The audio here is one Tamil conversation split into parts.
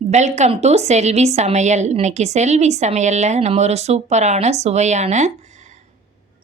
வெல்கம் டு செல்வி சமையல் இன்னைக்கு செல்வி சமையலில் நம்ம ஒரு சூப்பரான சுவையான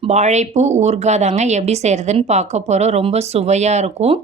வாழைப்பூ ஊர்கா தாங்க எப்படி செய்கிறதுன்னு பார்க்க போகிறோம் ரொம்ப சுவையாக இருக்கும்.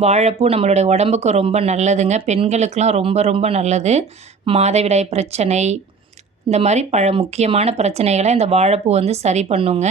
வாழைப்பூ நம்மளுடைய உடம்புக்கு ரொம்ப நல்லதுங்க. பெண்களுக்கெலாம் ரொம்ப ரொம்ப நல்லது. மாதவிடாய் பிரச்சனை. இந்த மாதிரி பல முக்கியமான பிரச்சனைகளை இந்த வாழைப்பூ வந்து சரி பண்ணுங்க.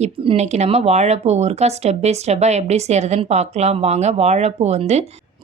இப் இன்னைக்கு நம்ம வாழைப்பூ ஊருக்கா ஸ்டெப் பை ஸ்டெப்பாக எப்படி செய்கிறதுன்னு பார்க்கலாம். வாங்க வாழைப்பூ வந்து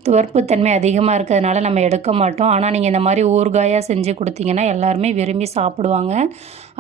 துவர்ப்புத்தன்மை அதிகமாக இருக்கிறதுனால நம்ம எடுக்க மாட்டோம். ஆனால் நீங்கள் இந்த மாதிரி ஊறுகாயாக செஞ்சு கொடுத்தீங்கன்னா எல்லாருமே விரும்பி சாப்பிடுவாங்க.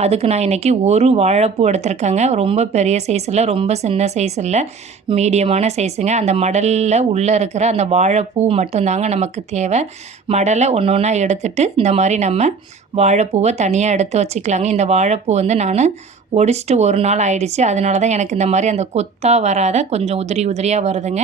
அதுக்கு நான் இன்றைக்கி ஒரு வாழைப்பூ எடுத்திருக்கேங்க. ரொம்ப பெரிய சைஸ் இல்லை ரொம்ப சின்ன சைஸ் இல்லை மீடியமான சைஸுங்க அந்த மடலில் உள்ளே இருக்கிற அந்த வாழைப்பூ மட்டும்தாங்க நமக்கு தேவை. மடலை ஒன்று ஒன்றா எடுத்துட்டு இந்த மாதிரி நம்ம வாழைப்பூவை தனியாக எடுத்து வச்சுக்கலாங்க. இந்த வாழைப்பூ வந்து நான் ஒடிச்சிட்டு ஒரு நாள் ஆயிடுச்சு. அதனால தான் எனக்கு இந்த மாதிரி அந்த கொத்தாக வராத கொஞ்சம் உதிரி உதிரியாக வருதுங்க.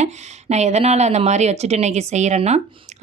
நான் எதனால் அந்த மாதிரி வச்சுட்டு இன்றைக்கி செய்கிறேன்னா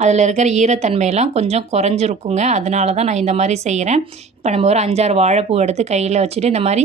அதில் இருக்கிற ஈரத்தன்மையெல்லாம் கொஞ்சம் குறைஞ்சிருக்குங்க. அதனால தான் நான் இந்த மாதிரி செய்கிறேன் இப்போ நம்ம ஒரு அஞ்சாறு வாழைப்பூ எடுத்து கையில் வச்சுட்டு இந்த மாதிரி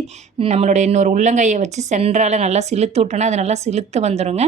நம்மளுடைய இன்னொரு உள்ளங்கையை வச்சு சென்றால் நல்லா சிலுத்து விட்டோன்னா அது நல்லா சிலுத்து வந்துடுங்க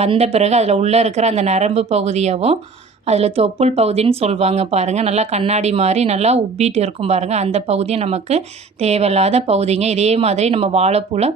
வந்த பிறகு அதில் உள்ளே இருக்கிற அந்த நரம்பு பகுதியவும் அதில் தொப்புள் பகுதின்னு சொல்லுவாங்க பாருங்கள் நல்லா கண்ணாடி மாதிரி நல்லா உப்பிட்டு இருக்கும் பாருங்கள் அந்த பகுதியை நமக்கு தேவையில்லாத பகுதிங்க. இதே மாதிரி நம்ம வாழைப்பூவில்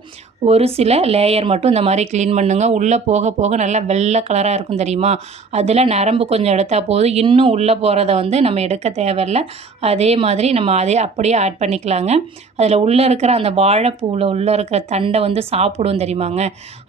ஒரு சில லேயர் மட்டும் இந்த மாதிரி க்ளீன் பண்ணுங்கள் உள்ளே போக போக நல்லா வெள்ளை கலராக இருக்கும் தெரியுமா? அதில் நரம்பு கொஞ்சம் எடுத்தால் போதும். இன்னும் உள்ளே போகிறத வந்து நம்ம எடுக்க தேவையில்ல. அதே மாதிரி நம்ம அதே அப்படியே ஆட் பண்ணிக்கலாங்க. அதில் உள்ளே இருக்கிற அந்த வாழைப்பூவில் உள்ளே இருக்கிற தண்டை வந்து சாப்பிடுவோம் தெரியுமாங்க.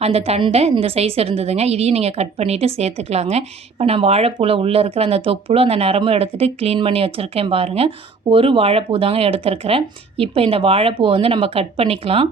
அந்த தண்டை இந்த சைஸ் இருந்ததுங்க. இதையும் நீங்கள் கட் பண்ணிவிட்டு சேர்த்துக்கலாங்க. இப்போ நான் வாழைப்பூவில் உள்ளே இருக்கிற அந்த தொப்புளும் அந்த நரம்பும் எடுத்துகிட்டு க்ளீன் பண்ணி வச்சுருக்கேன் பாருங்கள் ஒரு வாழைப்பூ தாங்க எடுத்திருக்கிறேன். இப்போ இந்த வாழைப்பூவை வந்து நம்ம கட் பண்ணிக்கலாம்.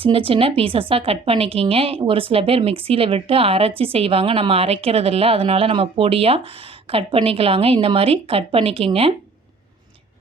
சின்ன சின்ன பீசஸாக கட் பண்ணிக்கிங்க. ஒரு சில பேர் மிக்சியில் விட்டு அரைச்சி செய்வாங்க. நம்ம அரைக்கிறது இல்லை அதனால் நம்ம பொடியாக கட் பண்ணிக்கலாங்க. இந்த மாதிரி கட் பண்ணிக்கிங்க.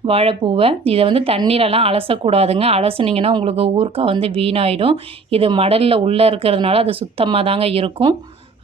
வாழைப்பூவை இதை வந்து தண்ணீரெல்லாம் அலசக்கூடாதுங்க. அலசுனீங்கன்னா உங்களுக்கு ஊறுக்காய் வந்து வீணாயிடும். இது மடலில் உள்ளே இருக்கிறதுனால அது சுத்தமாக தாங்க இருக்கும்.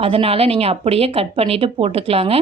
அதனால் நீங்கள் அப்படியே கட் பண்ணிவிட்டு போட்டுக்கலாங்க.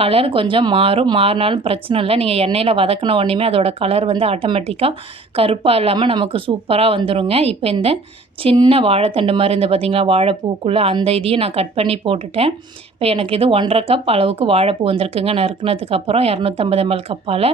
கலர் கொஞ்சம் மாறும். மாறினாலும் பிரச்சனை இல்லை. நீங்கள் எண்ணெயில் வதக்கின உடனேமே அதோட கலர் வந்து ஆட்டோமேட்டிக்காக கருப்பாக இல்லாமல் நமக்கு சூப்பராக வந்துடுங்க இப்போ இந்த சின்ன வாழைத்தண்டு மாதிரி இருந்து பார்த்திங்களா வாழைப்பூக்குள்ளே அந்த இதையும் நான் கட் பண்ணி போட்டுட்டேன். இப்போ எனக்கு இது ஒன்றரை கப் அளவுக்கு வாழைப்பூ வந்திருக்குங்க. நறுக்குனதுக்கப்புறம் இரநூத்தம்பது எம்எல் கப்பால்.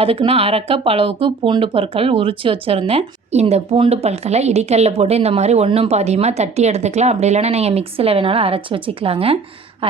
அதுக்கு நான் அரை கப் அளவுக்கு பூண்டு பொருட்கள் உரித்து வச்சுருந்தேன். இந்த பூண்டு பல்களை இடிக்கல்ல போட்டு இந்த மாதிரி ஒன்றும் பாதியமாக தட்டி எடுத்துக்கலாம். அப்படி இல்லைன்னா நீங்கள் மிக்சியில் வேணாலும் அரைச்சி வச்சுக்கலாங்க.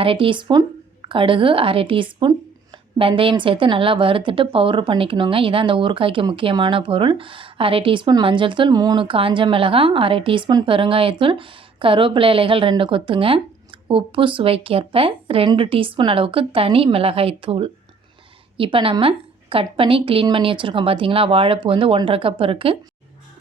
அரை டீஸ்பூன் கடுகு அரை டீஸ்பூன் வெந்தயம் சேர்த்து நல்லா வறுத்துட்டு பவுட்ரு பண்ணிக்கணுங்க. இதான் அந்த ஊறுகாய்க்கு முக்கியமான பொருள். அரை டீஸ்பூன் மஞ்சள் தூள் மூணு காஞ்ச மிளகாய் அரை டீஸ்பூன் பெருங்காயத்தூள் கருவேப்பிலை இலைகள் ரெண்டு கொத்துங்க. உப்பு சுவைக்கேற்ப ரெண்டு டீஸ்பூன் அளவுக்கு தனி மிளகாய்த்தூள் இப்போ நம்ம கட் பண்ணி க்ளீன் பண்ணி வச்சுருக்கோம் பார்த்தீங்களா வாழைப்பூ வந்து ஒன்றரை கப் இருக்குது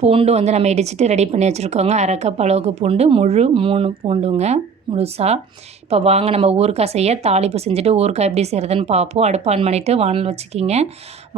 பூண்டு வந்து நம்ம இடிச்சிட்டு ரெடி பண்ணி வச்சுருக்கோங்க. அரை கப் அளவுக்கு பூண்டு முழு மூணு பூண்டுங்க. முழுசாக இப்போ வாங்க நம்ம ஊறுக்காய் செய்ய தாளிப்பு செஞ்சுட்டு ஊறுகாய் எப்படி செய்கிறதுன்னு பார்ப்போம் அடுப்பான் பண்ணிவிட்டு வானல் வச்சுக்கிங்க.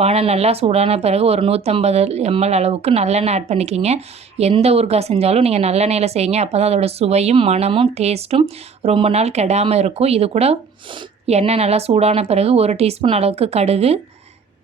வானல் நல்லா சூடான பிறகு ஒரு நூற்றம்பது எம்எல் அளவுக்கு நல்லெண்ணெய் ஆட் பண்ணிக்கிங்க. எந்த ஊறுகாய் செஞ்சாலும் நீங்கள் நல்லெண்ணெயில் செய்யுங்க. அப்போ தான் அதோடய சுவையும் மனமும் டேஸ்ட்டும் ரொம்ப நாள் கெடாமல் இருக்கும். இது கூட எண்ணெய் நல்லா சூடான பிறகு ஒரு டீஸ்பூன் அளவுக்கு கடுகு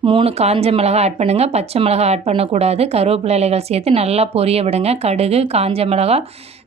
மூணு காஞ்ச மிளகாய் ஆட் பண்ணுங்கள் பச்சை மிளகாய் ஆட் பண்ணக்கூடாது. கருவேப்பிலை இலைகள் சேர்த்து நல்லா பொரிய விடுங்க. கடுகு காஞ்ச மிளகாய்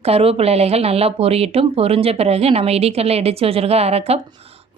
கருவேப்பிலை இலைகள் நல்லா பொரியட்டும். பொரிஞ்ச பிறகு நம்ம இடிக்கல்ல இடித்து வச்சுருக்க அரை கப்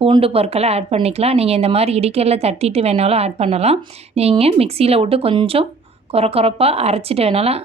பூண்டு பொருட்களை ஆட் பண்ணிக்கலாம். நீங்கள் இந்த மாதிரி இடிக்கல்ல தட்டிட்டு வேணாலும் ஆட் பண்ணலாம். நீங்கள் மிக்சியில் விட்டு கொஞ்சம் குறை குறைப்பாக அரைச்சிட்டு வேணாலும்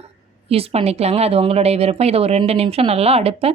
யூஸ் பண்ணிக்கலாங்க. அது உங்களுடைய விருப்பம். இதை ஒரு ரெண்டு நிமிஷம் நல்லா அடுப்பை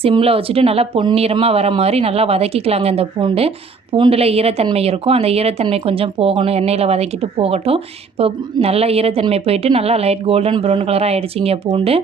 சிம்மில் வச்சுட்டு நல்லா பொன்னிறமாக வர மாதிரி நல்லா வதக்கிக்கலாங்க இந்த பூண்டு. பூண்டில் ஈரத்தன்மை இருக்கும். அந்த ஈரத்தன்மை கொஞ்சம் போகணும். எண்ணெயில் வதக்கிட்டு போகட்டும். இப்போ நல்லா ஈரத்தன்மை போயிட்டு நல்லா லைட் கோல்டன் ப்ரௌன் கலராக ஆகிடுச்சிங்க பூண்டு.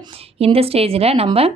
இந்த ஸ்டேஜில் நம்ம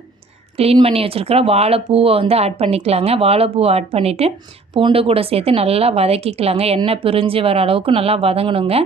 க்ளீன் பண்ணி வச்சுருக்கிற வாழைப்பூவை வந்து ஆட் பண்ணிக்கலாங்க. வாழைப்பூவை ஆட் பண்ணிவிட்டு பூண்டு கூட சேர்த்து நல்லா வதக்கிக்கலாங்க. எண்ணெய் பிரிஞ்சு வர அளவுக்கு நல்லா வதங்கணுங்க.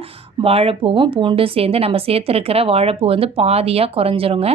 வாழைப்பூவும் பூண்டும் சேர்ந்து நம்ம சேர்த்துருக்கிற வாழைப்பூ வந்து பாதியாக குறைஞ்சிருங்க.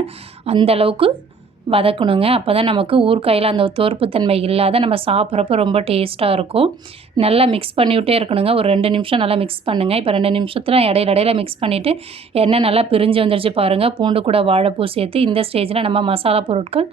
அந்தளவுக்கு வதக்கணுங்க. அப்போ தான் நமக்கு ஊறுகாயில் அந்த தோர்ப்புத்தன்மை இல்லாத நம்ம சாப்பிட்றப்ப ரொம்ப டேஸ்ட்டாக இருக்கும். நல்லா மிக்ஸ் பண்ணிவிட்டே இருக்கணுங்க. ஒரு ரெண்டு நிமிஷம் நல்லா மிக்ஸ் பண்ணுங்கள் இப்போ ரெண்டு நிமிஷத்தில் இடையில இடையில மிக்ஸ் பண்ணிவிட்டு எண்ணெய் நல்லா பிரிஞ்சு வந்துருச்சு பாருங்கள் பூண்டு கூட வாழைப்பூ சேர்த்து இந்த ஸ்டேஜில் நம்ம மசாலா பொருட்கள்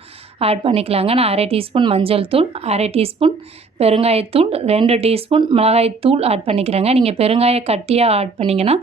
ஆட் பண்ணிக்கலாங்க. நான் அரை டீஸ்பூன் மஞ்சள் தூள் அரை டீஸ்பூன் பெருங்காயத்தூள் ரெண்டு டீஸ்பூன் மிளகாய்த்தூள் ஆட் பண்ணிக்கிறேங்க. நீங்கள் பெருங்காய கட்டியாக ஆட் பண்ணிங்கன்னா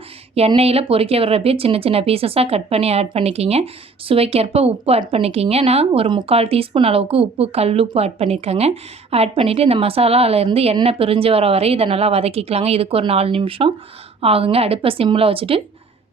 எண்ணெயில் பொறிக்க விடுறப்பே சின்ன சின்ன பீசஸாக கட் பண்ணி ஆட் பண்ணிக்கிங்க. சுவைக்கேற்ப உப்பு ஆட் பண்ணிக்கிங்க. நான் ஒரு முக்கால் டீஸ்பூன் அளவுக்கு உப்பு கல் உப்பு ஆட் பண்ணியிருக்கேங்க ஆட் பண்ணிவிட்டு இந்த மசாலாவிலேருந்து எண்ணெய் பிரிஞ்சு வர வரை இதை நல்லா வதக்கிக்கலாங்க. இதுக்கு ஒரு நாலு நிமிஷம் ஆகுங்க. அடுப்பை சிம்மில் வச்சுட்டு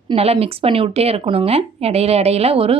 நல்லா மிக்ஸ் பண்ணி விட்டே இருக்கணுங்க. இடையில இடையில ஒரு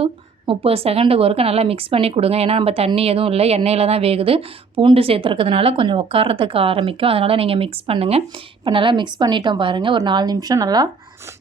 முப்பது செகண்டுக்கு ஒருக்க நல்லா மிக்ஸ் பண்ணி கொடுங்க. ஏன்னா நம்ம தண்ணி எதுவும் இல்லை. எண்ணெயில் தான் வேகுது. பூண்டு சேர்த்துருக்கிறதுனால கொஞ்சம் உட்காரத்துக்கு ஆரம்பிக்கும். அதனால் நீங்கள் மிக்ஸ் பண்ணுங்கள் இப்போ நல்லா மிக்ஸ் பண்ணிட்டோம் பாருங்கள் ஒரு நாலு நிமிஷம் நல்லா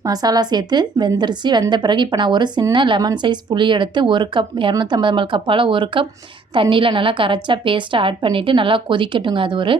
மசாலா சேர்த்து வெந்துருச்சு. வெந்த பிறகு இப்போ நான் ஒரு சின்ன லெமன் சைஸ் புளி எடுத்து ஒரு கப் இரநூத்தம்பது மல் கப்பால் ஒரு கப் தண்ணியில் நல்லா கரைச்சா பேஸ்ட்டை ஆட் பண்ணிவிட்டு நல்லா கொதிக்கட்டுங்க. அது ஒரு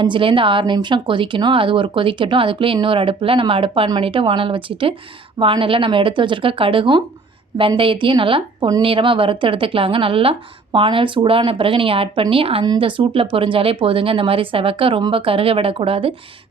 அஞ்சுலேருந்து ஆறு நிமிஷம் கொதிக்கணும். அது ஒரு கொதிக்கட்டும். அதுக்குள்ளே இன்னொரு அடுப்பில் நம்ம அடுப்பான் பண்ணிவிட்டு வானல் வச்சுட்டு வானலில் நம்ம எடுத்து வச்சுருக்க கடுகும் வெந்தயத்தையும் நல்லா பொன்னிறமாக வறுத்து எடுத்துக்கலாங்க. நல்லா வானல் சூடான பிறகு நீங்கள் ஆட் பண்ணி அந்த சூட்டில் பொரிஞ்சாலே போதுங்க. இந்த மாதிரி செவக்க ரொம்ப கருக விடக்கூடாது.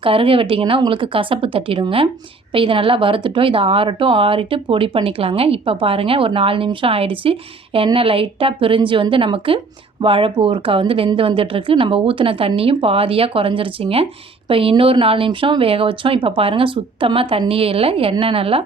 கருக விட்டிங்கன்னா உங்களுக்கு கசப்பு தட்டிடுங்க. இப்போ இதை நல்லா வறுத்துட்டோம். இதை ஆறட்டும். ஆறிட்டு பொடி பண்ணிக்கலாங்க. இப்போ பாருங்கள் ஒரு நாலு நிமிஷம் ஆயிடுச்சு. எண்ணெய் லைட்டாக பிரிஞ்சு வந்து நமக்கு வாழைப்பூ ஊறுக்காய் வந்து வெந்து வந்துட்டுருக்கு. நம்ம ஊற்றின தண்ணியும் பாதியாக குறைஞ்சிருச்சிங்க. இப்போ இன்னொரு நாலு நிமிஷம் வேக வச்சோம். இப்போ பாருங்கள் சுத்தமாக தண்ணியே இல்லை. எண்ணெய் நல்லா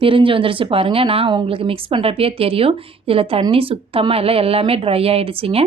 பிரிஞ்சு வந்துருச்சு பாருங்கள் நான் உங்களுக்கு மிக்ஸ் பண்ணுறப்பயே தெரியும். இதில் தண்ணி சுத்தமாக எல்லாம் எல்லாமே ட்ரை ஆகிடுச்சிங்க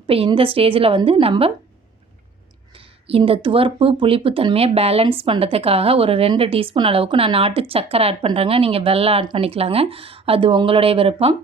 இப்போ இந்த ஸ்டேஜில் வந்து நம்ம இந்த துவர்ப்பு புளிப்புத்தன்மையை பேலன்ஸ் பண்ணுறதுக்காக ஒரு ரெண்டு டீஸ்பூன் அளவுக்கு நான் நாட்டு சக்கரை ஆட் பண்ணுறேங்க நீங்கள் வெள்ளம் ஆட் பண்ணிக்கலாங்க. அது உங்களுடைய விருப்பம்.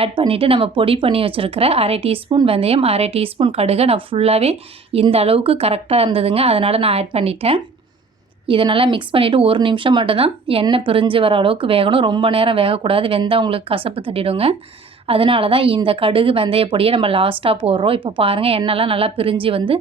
ஆட் பண்ணிவிட்டு நம்ம பொடி பண்ணி வச்சுருக்கிற அரை டீஸ்பூன் வெந்தயம் அரை டீஸ்பூன் கடுகு. நான் ஃபுல்லாகவே இந்த அளவுக்கு கரெக்டாக இருந்ததுங்க. அதனால் நான் ஆட் பண்ணிட்டேன். இதை நல்லா மிக்ஸ் பண்ணிவிட்டு ஒரு நிமிஷம் மட்டும் தான் எண்ணெய் பிரிஞ்சு வர அளவுக்கு வேகணும். ரொம்ப நேரம் வேகக்கூடாது. வெந்தால் உங்களுக்கு கசப்பு தட்டிடுங்க. அதனால தான் இந்த கடுகு வெந்தய பொடியை நம்ம லாஸ்ட்டாக போடுறோம். இப்போ பாருங்கள் எண்ணெய்லாம் நல்லா பிரிஞ்சு வந்து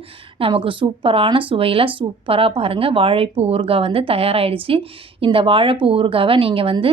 நமக்கு சூப்பரான சுவையில் சூப்பராக பாருங்கள் வாழைப்பூ ஊறுகாய் வந்து தயாராகிடுச்சு இந்த வாழைப்பூ ஊறுகாவை நீங்கள் வந்து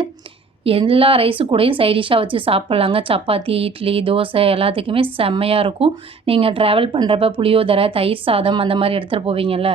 எல்லா ரைஸு கூடயும் சைடிஷாக வச்சு சாப்பிட்லாங்க. சப்பாத்தி இட்லி தோசை எல்லாத்துக்குமே செம்மையாக இருக்கும். நீங்கள் ட்ராவல் பண்ணுறப்ப புளியோதரை தயிர் சாதம் அந்த மாதிரி எடுத்துகிட்டு போவீங்கள்ல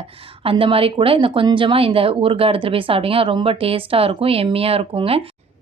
அந்த மாதிரி கூட இந்த கொஞ்சமாக இந்த ஊறுகாய் எடுத்துகிட்டு போய் சாப்பிட்டீங்க ரொம்ப டேஸ்ட்டாக இருக்கும் எம்மியாக இருக்குங்க.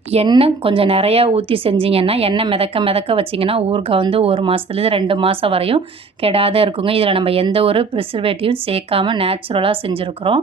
எண்ணெய் கொஞ்சம் நிறையா ஊற்றி செஞ்சிங்கன்னா எண்ணெய் மிதக்க மிதக்க வச்சிங்கன்னா ஊறுகாய் வந்து ஒரு மாதத்துலேருந்து ரெண்டு மாதம் வரையும் கெடாத இருக்குங்க. இதில் நம்ம எந்த ஒரு ப்ரிசர்வேட்டிவும் சேர்க்காமல் நேச்சுரலாக செஞ்சுருக்குறோம்.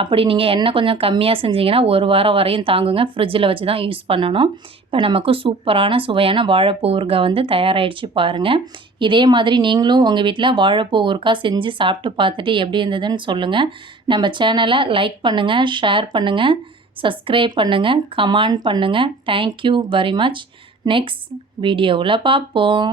அப்படி நீங்கள் எண்ணெய் கொஞ்சம் கம்மியாக செஞ்சிங்கன்னா ஒரு வாரம் வரையும் தாங்குங்க. ஃப்ரிட்ஜில் வச்சு தான் யூஸ் பண்ணணும். இப்போ நமக்கு சூப்பரான சுவையான வாழைப்பூ ஊறுகாய் வந்து தயாராகிடுச்சு பாருங்கள் இதே மாதிரி நீங்களும் உங்கள் வீட்டில் வாழைப்பூ ஊறுகாய் செஞ்சு சாப்பிட்டு பார்த்துட்டு எப்படி இருந்ததுன்னு சொல்லுங்கள் நம்ம சேனலை லைக் பண்ணுங்கள் ஷேர் பண்ணுங்கள் சப்ஸ்கிரைப் பண்ணுங்கள் கமெண்ட் பண்ணுங்கள் தேங்க்யூ வெரி மச் நெக்ஸ்ட் வீடியோவில் பார்ப்போம்.